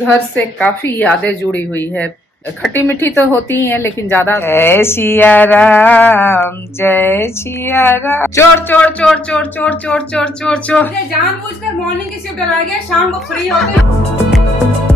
घर से काफ़ी यादें जुड़ी हुई है। खट्टी मीठी तो होती ही है लेकिन ज़्यादा जय सिया राम जय सिया राम। चोर चोर चोर चोर चोर चोर चोर चोर चोर। जानबूझकर मॉर्निंग की शिफ्ट डला गया शाम को फ्री होते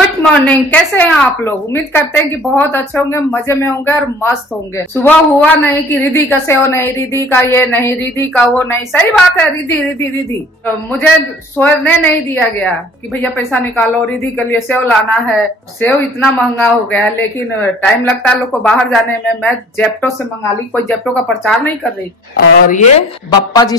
गुड मॉर्निंग कैसे हैं आप लोग? उम्मीद करते हैं कि बहुत अच्छे होंगे, मज़े में होंगे और मस्त होंगे। सुबह हुआ नहीं कि रिधि का सेव नहीं रिधि का ये नहीं रिधि का वो नहीं। सही बात है रिधि रिधि रिधि तो मुझे सोने नहीं दिया गया कि भैया पैसा निकालो रिधि के लिए सेव लाना है। सेव इतना महँगा हो गया है, लेकिन टाइम लगता है लोग को बाहर जाने में। मैं जेप्टो से मंगा ली, कोई जेप्टो का प्रचार नहीं कर रही। और ये बप्पा जी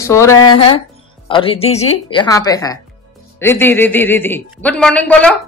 सो रहे हैं और रिधि जी यहाँ पे है। रिधि रिधि रिधि गुड मॉर्निंग बोलो।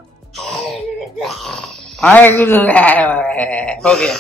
हो गया।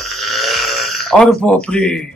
और पोपरी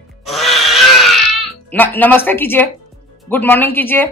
न, नमस्ते कीजिए। गुड मॉर्निंग कीजिए।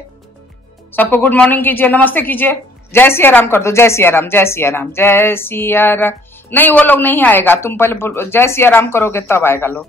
सबको गुड मॉर्निंग कीजिए। नमस्ते कीजिए। जय सिया राम कर दो। जय सिया राम जय सिया राम जय सिया राम। नहीं वो लोग नहीं आएगा। तुम पहले बोलो। जय सिया राम करोगे तब आएगा लोग।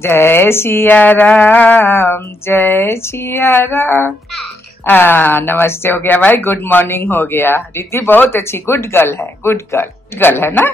जय सिया राम जय सिया राम। आ, नमस्ते हो गया भाई गुड मॉर्निंग हो गया। रिद्धि बहुत अच्छी गुड गर्ल है गुड गर्ल गर्ल है ना?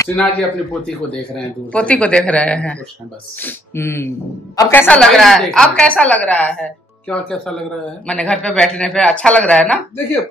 सिन्हा जी अपनी पोती को देख रहे हैं दूर पोती को देख रहे हैं। बस। हम्म। अब कैसा लग रहा है? अब कैसा लग रहा है? क्या कैसा लग रहा है? मैंने घर पे बैठने पे अच्छा लग रहा है ना? देखिए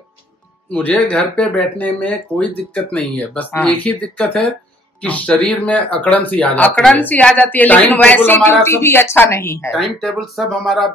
मुझे घर पे बैठने में कोई दिक्कत नहीं है। बस हाँ। एक ही दिक्कत है कि शरीर में अकड़न सी आ जाती अकड़न सी आ जाती है लेकिन वैसी ड्यूटी भी अच्छा नहीं है। टाइम टेबल सब हमारा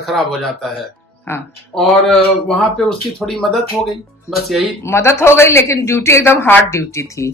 खराब हो जाता है। हाँ। और वहाँ पे उसकी थोड़ी मदद हो गई बस यही। मदद हो गई लेकिन ड्यूटी एकदम हार्ड ड्यूटी थी।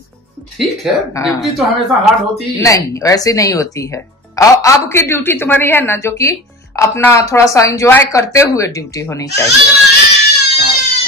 ठीक है हाँ। ड्यूटी तो हमेशा हार्ड होती ही है। नहीं वैसी नहीं होती है। और अब की ड्यूटी तुम्हारी है ना जो कि अपना थोड़ा सा एंजॉय करते हुए ड्यूटी होनी चाहिए।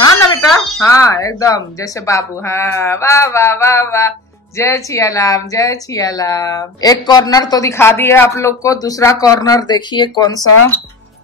हाँ ना बेटा हाँ एकदम जैसे बाबू। हाँ वाह वाह वाह वाह। जय छियालाम जय छियालाम। एक कॉर्नर तो दिखा दिया आप लोग को दूसरा कॉर्नर देखिए कौन सा।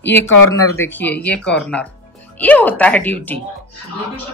ये कॉर्नर देखिए ये कॉर्नर ये होता है ड्यूटी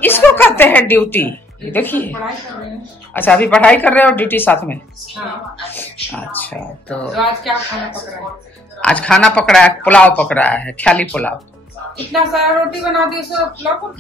इसको कहते हैं ड्यूटी देखिए। अच्छा अभी पढ़ाई कर रहे हो ड्यूटी साथ में? अच्छा तो तो आज क्या खाना पक रहा है? आज खाना पकड़ा है पुलाव पकड़ा है ख्याली पुलाव। इतना सारा रोटी बना दी खाएगा?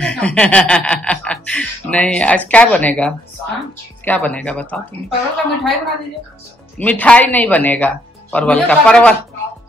नहीं आज क्या बनेगा? हाँ? क्या बनेगा बताओ तुम। परवल का मिठाई बना दीजिए। मिठाई नहीं बनेगा। परवल का परवल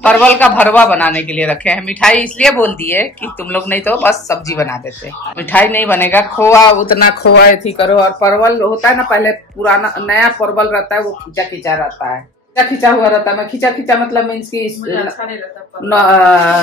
परवल का भरवा बनाने के लिए रखे हैं। मिठाई इसलिए बोल दिए कि तुम लोग नहीं तो बस सब्ज़ी बना देते। मिठाई नहीं बनेगा खोआ उतना खोआ थी करो। और परवल होता है ना पहले पुराना नया परवल रहता है वो खींचा खींचा रहता है। खींचा खींचा हुआ रहता है। मैं खींचा खींचा मतलब मीन्स की अच्छा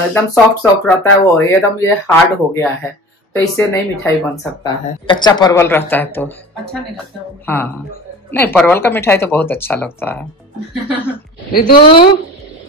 एकदम सॉफ्ट सॉफ्ट रहता है वो। एकदम ये हार्ड हो गया है। तो इससे नहीं मिठाई बन सकता है। कच्चा परवल रहता है तो। अच्छा नहीं लगता वो। हाँ। नहीं परवल का मिठाई तो बहुत अच्छा लगता है। रिदू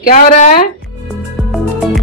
क्या हो रहा है?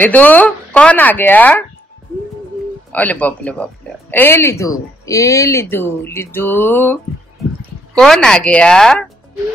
रिदू कौन आ गया ओले बाप ले बाप ले ए लिदू ए लिदू लिदू कौन आ गया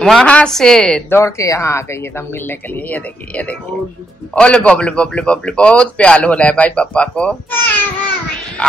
वहाँ से दौड़ के यहाँ आ गई एकदम मिलने के लिए ये देखिए ये देखिए ओले बबले बबले बबले बहुत प्यार हो रहा है भाई पापा को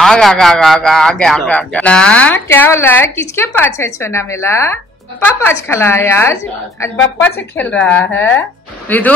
आग आग आग आग आगे आगे आगे ना क्या हो रहा है किसके पास है छोना मेला पप्पा पास खला है आज। आज पप्पा से खेल रहा है। रिदू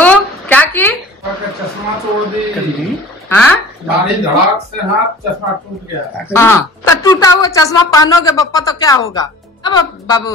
क्या की? चश्मा तोड़ दी हाँ? धड़ाक से हाथ चश्मा टूट गया हाँ तो टूटा हुआ चश्मा पहनोगे पप्पा तो क्या होगा? अब बाबू।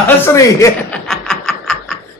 हंस रही है।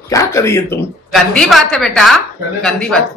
क्या कर रही है तुम? गंदी बात है बेटा। गंदी तो बात।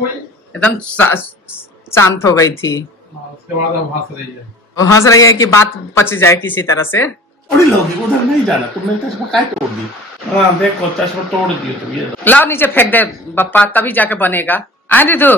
एकदम शांत हो गई थी। हाँ, उसके बाद अब हंस रही है। हंस रही है कि बात पच जाए किसी तरह से। थोड़ी लोगी उधर नहीं जाना तुमने चश्मा काय तोड़ दी हाँ देखो चश्मा तोड़ दिए तुम ये लाओ नीचे फेंक दे बप्पा तभी जाके बनेगा। आए रिधु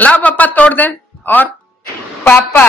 लाओ बप्पा तोड़ दे। और पापा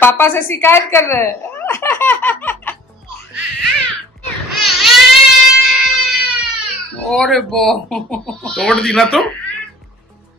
पापा से शिकायत कर रहे अरे बो तोड़ दी ना तुम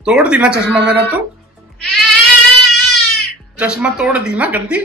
तोड़ दी ना चश्मा मेरा तुम चश्मा तोड़ दी ना गंदी।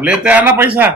लेते आना पैसा।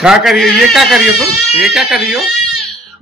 क्या करियो? ये क्या करियो तुम? ये क्या करियो?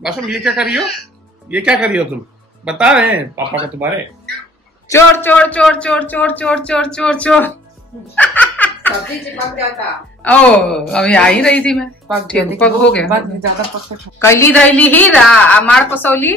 मासूम ये क्या करियो? ये क्या करियो तुम? बता रहे हैं पापा का तुम्हारे। चोर चोर चोर चोर चोर चोर चोर चोर चोर। सब्ज़ी ओ अभी आ ही रही थी मैं। ठीक पक हो गया। बाद में ज़्यादा पक कैली धैली ही मार पसौली।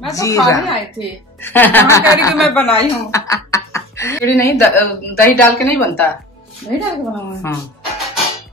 मैं तो खाने आई थी। कहाँ कह रही कि मैं बनाई हूँ। नहीं द- दही डाल के नहीं बनता। नहीं डाल के बनाऊँ मैं। हाँ।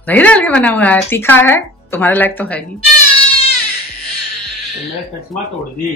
नहीं डाल के बना हुआ है तीखा है तुम्हारे लायक तो है ही। मैं चश्मा तोड़ दी।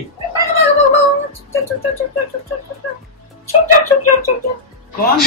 कौन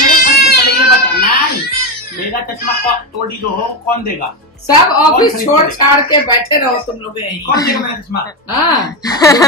बताना मेरा चश्मा तोड़ी जो हो कौन देगा? सब ऑफ़िस छोड़ छाड़ के बैठे रहो तुम लोग यहीं कौन देगा मेरा चश्मा? हाँ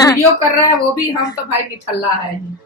वीडियो कर रहा है वो भी हम तो भाई की निठल्ला है। ही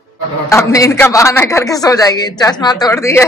अब नींद का बहाना करके सो जाएगी। चश्मा तोड़ दिए।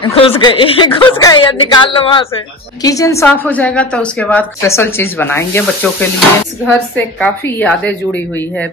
घुस गई घुस गई, अब निकाल लो वहाँ से। किचन साफ़ हो जाएगा तो उसके बाद स्पेशल चीज़ बनाएँगे बच्चों के लिए। इस घर से काफ़ी यादें जुड़ी हुई है।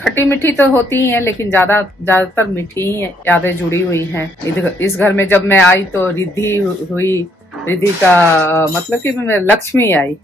खट्टी मीठी तो होती ही है, लेकिन ज़्यादा ज़्यादातर मीठी ही यादें जुड़ी हुई हैं। इस घर में जब मैं आई तो रिद्धि हुई। रिद्धि का मतलब कि लक्ष्मी आई।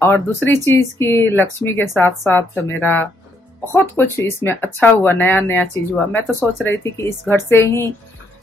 और दूसरी चीज़ की लक्ष्मी के साथ साथ मेरा बहुत कुछ इसमें अच्छा हुआ, नया नया चीज़ हुआ। मैं तो सोच रही थी कि इस घर से ही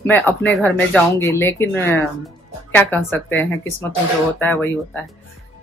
मैं अपने घर में जाऊँगी, लेकिन क्या कह सकते हैं, किस्मत में जो होता है, वही होता है।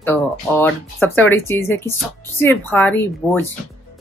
तो और सबसे बड़ी चीज़ है कि सबसे भारी बोझ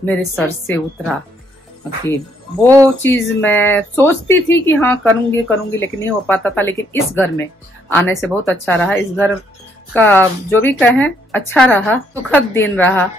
मेरे सर से उतरा कि वो चीज़ मैं सोचती थी कि हाँ करूँगी करूँगी, लेकिन नहीं हो पाता था। लेकिन इस घर में आने से बहुत अच्छा रहा। इस घर का जो भी कहें अच्छा रहा, सुखद दिन रहा।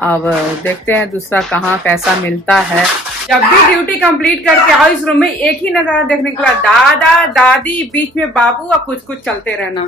अब देखते हैं दूसरा कहाँ कैसा मिलता है। जब भी ड्यूटी कंप्लीट करके आओ इस रूम में एक ही नज़ारा देखने के मिला दादा दादी बीच में बाबू और कुछ कुछ चलते रहना।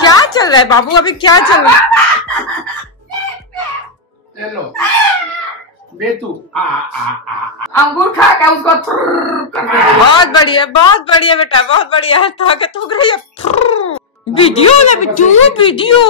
क्या चल रहा है बाबू? अभी क्या चल रहा है? हेलो बेतू। आ आ आ अंगूर खा के उसको है। बहुत बढ़िया बहुत बढ़िया बेटा बहुत बढ़िया। है ताकि थूक रही है वीडियो ले वीडियो वीडियो।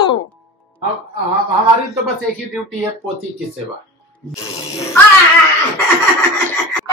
अब हमारी तो बस एक ही ड्यूटी है पोती की सेवा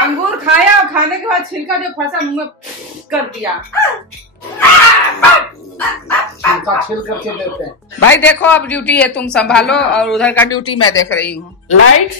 अंगूर खाया और खाने के बाद छिलका जो फंसा मुँह में कर दिया। उनका छिल करके देते हैं। भाई देखो अब ड्यूटी है तुम संभालो और उधर का ड्यूटी मैं देख रही हूँ। लाइट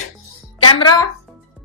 कैमरा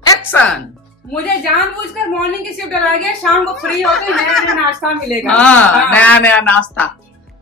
एक्शन मुझे जानबूझकर मॉर्निंग की शिफ्ट डला गया शाम को फ्री होते नया नया नाश्ता मिलेगा। हाँ हाँ। नया नया नाश्ता।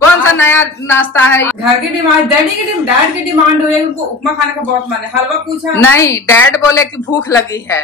कौन सा नया नाश्ता है? घर की डिमांड डैडी की डिमांड डैड की डिमांड हुई है उनको उपमा खाने का बहुत मन है। हलवा पूछा। नहीं डैड बोले कि भूख लगी है।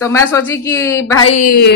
तो मैं सोची कि भाई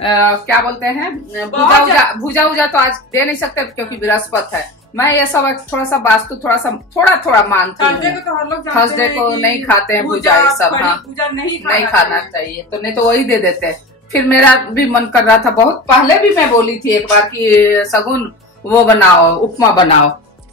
अ, क्या बोलते हैं? भूजा उजा भूजा उजा तो आज दे नहीं सकते क्योंकि बृहस्पत है। मैं ये सब थोड़ा सा वास्तु थोड़ा सा थोड़ा थोड़ा मानती हूँ तो थर्सडे को नहीं खाते हैं भूजा ये सब हाँ। नहीं खाना नहीं खाना चाहिए। तो नहीं तो वही दे देते। हैं फिर मेरा भी मन कर रहा था बहुत। पहले भी मैं बोली थी एक बार कि सगुन वो बनाओ उपमा बनाओ।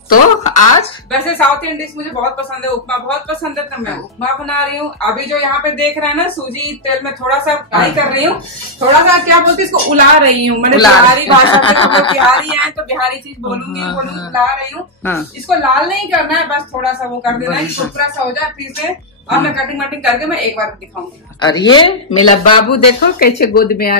तो आज वैसे साउथ इंडियन डिश मुझे बहुत पसंद है उपमा बहुत पसंद है तो मैं उपमा बना रही हूँ। अभी जो यहाँ पे देख रहे हैं ना सूजी तेल में थोड़ा सा फ्राई कर रही हूँ। थोड़ा सा क्या बोलते हैं इसको उला रही हूँ। मैंने बिहारी भाषा में बिहारी हैं तो बिहारी चीज़ बोलूँगी बोलूँगी उला रही हूँ। हाँ। इसको लाल नहीं करना है बस थोड़ा सा वो कर देना है। कुरकुरा सा हो जाए फिर से। और मैं कटिंग वटिंग करके मैं एक बार दिखाऊँगी। और ये मेरा बाबू देखो कैसे गोद में आ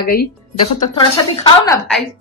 गई। देखो तो थोड़ा सा दिखाओ ना भाई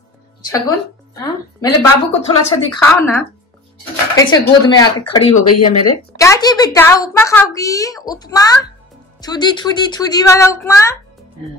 छगुन। हाँ? मेरे बाबू को थोड़ा सा दिखाओ ना। कैसे गोद में आके खड़ी हो गई है मेरे। क्या की बेटा उपमा खाओगी? उपमा? छुदी छुदी छुदी वाला उपमा?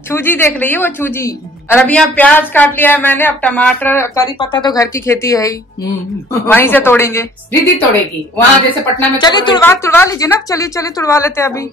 चूजी देख रही है वो चूजी। और अभी यहाँ प्याज काट लिया है मैंने अब टमाटर करी पत्ता तो घर की खेती है ही। वहीं से तोड़ेंगे। दीदी तोड़ेगी। वहाँ जैसे पटना में चलिए तुड़वा तुड़वा लीजिए ना चलिए चलिए तुड़वा लेते हैं अभी।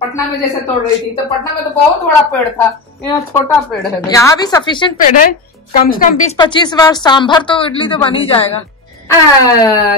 पटना में जैसे तोड़ रही थी तो पटना में तो बहुत बड़ा पेड़ था। यहाँ छोटा पेड़ है यहाँ भी सफिशियंट पेड़ है। कम से कम बीस पच्चीस बार सांभर तो इडली तो बन ही जाएगा।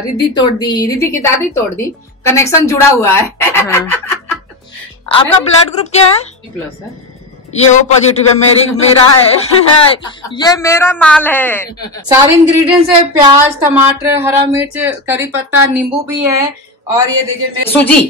रिद्धि तोड़ दी रिद्धि की दादी तोड़ दी कनेक्शन जुड़ा हुआ है। हाँ। आपका ब्लड ग्रुप क्या है? प्लस है। ये ओ पॉजिटिव है मेरी मेरा है। ये मेरा माल है। सारे इंग्रेडिएंट्स है प्याज टमाटर हरा मिर्च करी पत्ता नींबू भी है। और ये देखिए मैं- सूजी।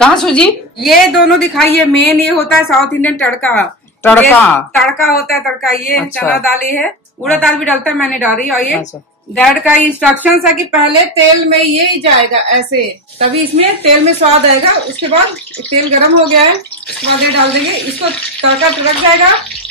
कहाँ सूजी? ये दोनों दिखाइए मेन ये होता है साउथ इंडियन तड़का। तड़का। तड़का होता है तड़का। ये अच्छा। चना दाल ये है। उड़द दाल भी डालता है मैंने डाली। और ये अच्छा। डैड का इंस्ट्रक्शन है कि पहले तेल में ये ही जाएगा ऐसे। तभी इसमें तेल में स्वाद आएगा उसके बाद तेल गरम हो गया है उसके बाद ये डाल देंगे। इसको तड़का तड़क जाएगा।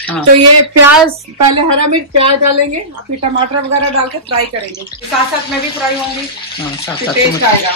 हाँ। तो ये प्याज पहले हरा मिर्च प्याज डालेंगे और फिर टमाटर वगैरह डाल के फ्राई करेंगे। साथ साथ में भी फ्राई होंगी। हाँ, टेस्ट आएगा।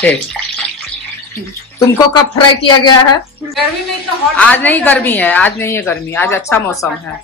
ठीक तुमको कब फ्राई किया गया है? गर्मी में इतना हॉट आज नहीं गर्मी है आज नहीं है गर्मी आज अच्छा मौसम है।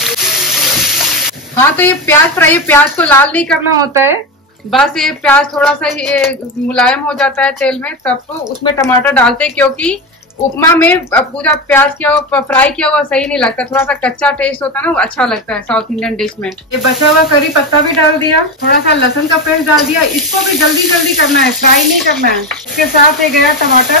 हाँ तो ये प्याज फ्राई प्याज को लाल नहीं करना होता है। बस ये प्याज थोड़ा सा ये मुलायम हो जाता है तेल में, तब तो उसमें टमाटर डालते हैं, क्योंकि उपमा में पूरा प्याज किया हुआ, फ्राई किया हुआ सही नहीं लगता। थोड़ा सा कच्चा टेस्ट होता है ना, वो अच्छा लगता है साउथ इंडियन डिश में। ये बचा हुआ करी पत्ता भी डाल दिया, थोड़ा सा लहसुन का पेस्ट डाल दिया। इसको भी जल्दी जल्दी करना है, फ्राई नहीं करना है। इसके साथ ये गया टमाटर।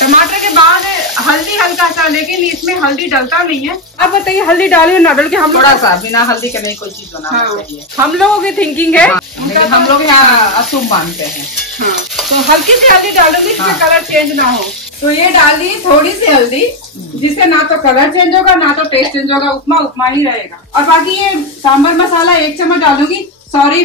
टमाटर के बाद हल्दी हल्का सा लेकिन इसमें हल्दी डलता नहीं है। अब बताइए हल्दी डालिए ना डाल के हम थोड़ा सा बिना हल्दी के नहीं कोई चीज़ बनाना हाँ, चाहिए। हम लोगों की थिंकिंग है। लेकिन हम लोग यहाँ अशुभ मानते हैं। हाँ। तो हल्की सी हल्दी डालूँगी जिससे हाँ। कलर चेंज ना हो। तो ये डाल दी थोड़ी सी हल्दी जिससे ना तो कलर चेंज होगा ना तो टेस्ट चेंज होगा उपमा उपमा ही रहेगा। और बाकी ये सांबर मसाला एक चम्मच डालूँगी। सॉरी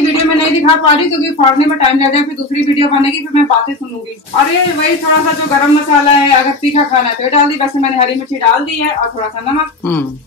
वीडियो में नहीं दिखा पा रही क्योंकि फोड़ने में टाइम लगेगा फिर दूसरी वीडियो बनेगी फिर मैं बातें सुनूँगी और ये वही थोड़ा सा जो गरम मसाला है अगर तीखा खाना है तो डाल दी वैसे मैंने हरी मिर्ची डाल दी है और थोड़ा सा नमक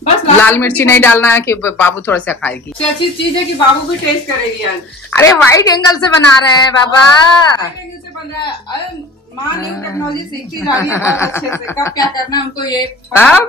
बस हम्म। लाल मिर्ची नहीं डालना है कि बाबू थोड़ा सा खाएगी अच्छी चीज़ है कि बाबू भी टेस्ट करेगी आज अरे व्हाइट एंगल से बना रहे हैं बाबा। करेंगे से बन रहा है। माँ न्यू टेक्नोलॉजी सीखती जा रही है अच्छे से। कब क्या करना है उनको ये पता हाँ?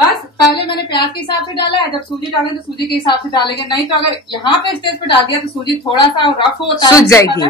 है बस पहले मैंने प्याज के हिसाब से डाला है जब सूजी डालेंगे तो सूजी के हिसाब से डालेंगे नहीं तो अगर यहाँ पे स्टेज पे डाल दिया तो सूजी थोड़ा सा रफ होता है। जाएगी।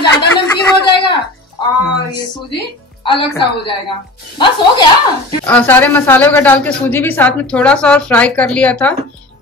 ज़्यादा नमकीन हो जाएगा और ये सूजी अलग सा हो जाएगा। बस हो गया? सारे मसाले वगैरह डाल के सूजी भी साथ में थोड़ा सा और फ्राई कर लिया था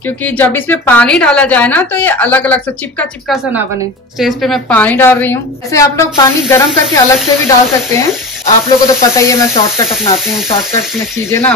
क्योंकि जब इसमें पानी डाला जाए ना तो ये अलग अलग सा चिपका चिपका सा ना बने। स्टेज पे मैं पानी डाल रही हूँ। ऐसे आप लोग पानी गर्म करके अलग से भी डाल सकते हैं। आप लोगों को तो पता ही है मैं शॉर्टकट अपनाती हूँ। शॉर्टकट में चीज़ें ना।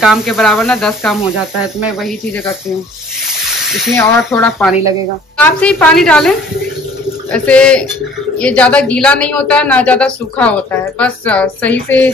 काम के बराबर ना दस काम हो जाता है तो मैं वही चीज़ें करती हूँ। इसमें और थोड़ा पानी लगेगा। आप से ही पानी डालें। ऐसे ये ज़्यादा गीला नहीं होता है, ना ज़्यादा सूखा होता है। बस सही से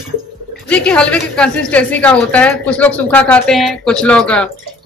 जी के हलवे की कंसिस्टेंसी का होता है। कुछ लोग सूखा खाते हैं, कुछ लोग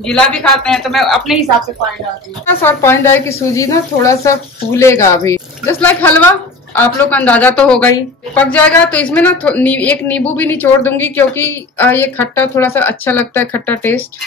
गीला भी खाते हैं तो मैं अपने हिसाब से पानी डालती हूँ। और पानी डाल की सूजी ना थोड़ा सा फूलेगा अभी। जस्ट लाइक हलवा। आप लोग का अंदाज़ा तो होगा ही। पक जाएगा तो इसमें ना नी, एक नींबू भी निचोड़ दूँगी क्योंकि ये खट्टा थोड़ा सा अच्छा लगता है खट्टा टेस्ट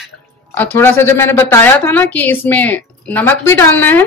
और थोड़ा सा जो मैंने बताया था ना कि इसमें नमक भी डालना है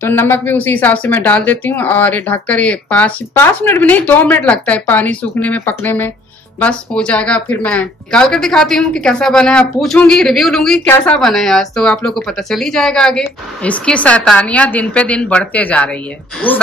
तो नमक भी उसी हिसाब से मैं डाल देती हूँ और ये ढककर ये पाँच पाँच मिनट भी नहीं दो मिनट लगता है पानी सूखने में पकने में। बस हो जाएगा फिर मैं निकाल कर दिखाती हूँ कि कैसा बना है। पूछूँगी रिव्यू लूँगी कैसा बना है आज तो आप लोग को पता चल ही जाएगा आगे। इसकी शैतानियाँ दिन पे दिन बढ़ते जा रही है। वो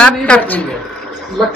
सब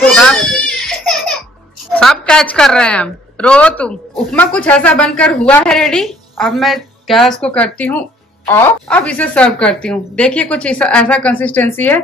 कैच सब कर रहे हैं हम। रो तुम उपमा कुछ ऐसा बनकर हुआ है रेडी? अब मैं गैस को करती हूँ और अब इसे सर्व करती हूँ। देखिए कुछ ऐसा ऐसा कंसिस्टेंसी है।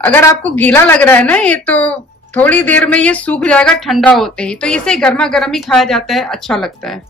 अगर आपको गीला लग रहा है ना ये तो थोड़ी देर में ये सूख जाएगा ठंडा होते ही। तो इसे गर्मा गर्म ही खाया जाता है अच्छा लगता है।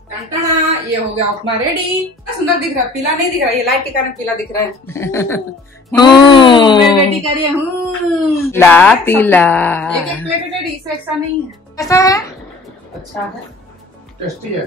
ये हो गया उपमा रेडी सुंदर दिख रहा है पीला नहीं दिख रहा है ये लाइट के कारण पीला दिख रहा है। हम्म, रेडी कर रही हूँ। ला पीला। एक एक प्लेट रेडी इससे ऐसा नहीं है। कैसा है? अच्छा है। टेस्टी है।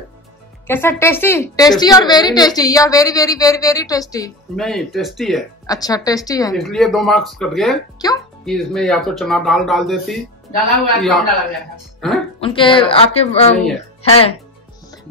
कैसा टेस्टी टेस्टी और वेरी टेस्टी या very very very very tasty नहीं टेस्टी है। अच्छा टेस्टी है। इसलिए दो मार्क्स कट गए। क्यों? कि इसमें या तो चना दाल डाल देती। डाला हुआ या- डाला गया है? हैं? उनके आपके नहीं है। है।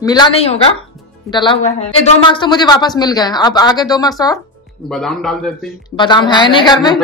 मिला नहीं होगा? डला हुआ है। ये दो मार्क्स तो मुझे वापस मिल गए। अब आगे दो मार्क्स और? बादाम डाल देती। बादाम है नहीं घर में?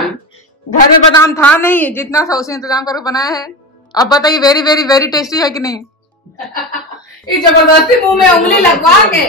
घर में बादाम था नहीं। जितना था उसे इंतज़ाम करके बनाया है। अब बताइए वेरी वेरी वेरी टेस्टी है कि नहीं? ये ज़बरदस्ती मुँह में उंगली लगवा के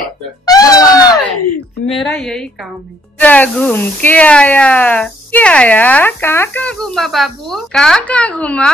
मेरा यही काम है। घूम के आया। के आया? कहाँ कहाँ घूमा बाबू? कहाँ कहाँ घूमा?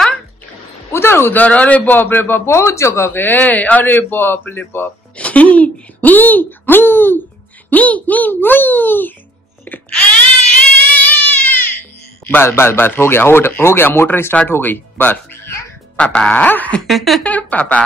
उधर उधर। अरे बाप रे बाप बहुत जगह गए अरे बाप रे बाप। बस बस बस हो गया हो, हो गया मोटर स्टार्ट हो गई। बस। पापा पापा।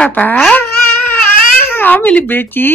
पापा? हाँ मेरी बेटी।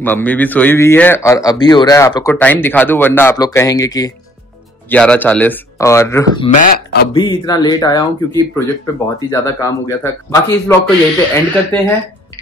मम्मी भी सोई हुई है और अभी हो रहा है आप लोग को टाइम दिखा दूँ वरना आप लोग कहेंगे कि ग्यारह चालीस। और मैं अभी इतना लेट आया हूँ क्योंकि प्रोजेक्ट पे बहुत ही ज़्यादा काम हो गया था। बाकी इस ब्लॉग को यहीं पे एंड करते हैं।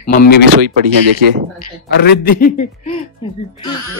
मम्मी भी सोई पड़ी है देखिए। और रिद्धि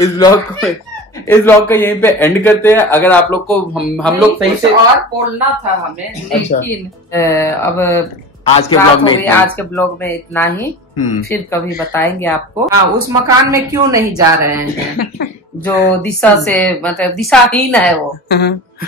इस ब्लॉग को इस ब्लॉग को यहीं पे एंड करते हैं। अगर आप लोग को हम हम लोग सही से और बोलना था हमें लेकिन अ, अब आज के ब्लॉग में ही। आज के ब्लॉग में इतना ही। हम्म। फिर कभी बताएँगे आपको। हाँ उस मकान में क्यों नहीं जा रहे हैं जो दिशा से मतलब दिशाहीन है वो।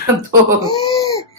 तो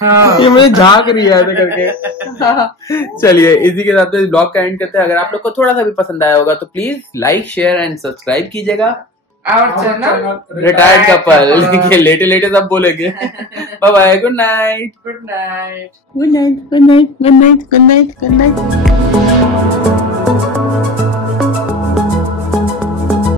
हाँ। ये मुझे झाँक रही है करके। चलिए इसी के साथ ब्लॉग का एंड करते हैं। अगर आप लोग को थोड़ा सा भी पसंद आया होगा तो please like share and subscribe कीजिएगा। आवर चैनल रिटायर्ड कपल के लेटे लेटे सब बोलेंगे। Bye bye good night good night good night good night good night good night good night